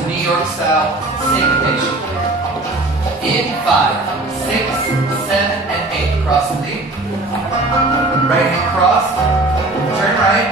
to New York style syncopation. In five, six, seven, and eight. Cross the knee. Right hand crossed. Turn right.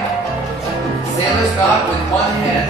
Sailor's knot with one hand.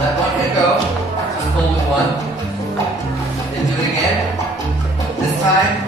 Let one hand go. Just pull with one. Then do it again. This time,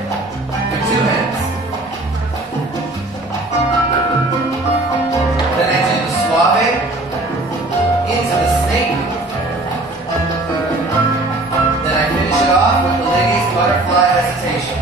butterfly hesitation.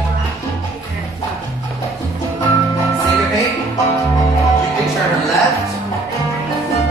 Syncopate, you can turn her left,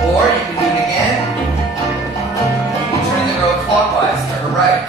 or you can do it again. You can turn the girl clockwise to her right.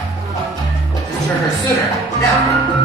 Just turn her sooner. Now,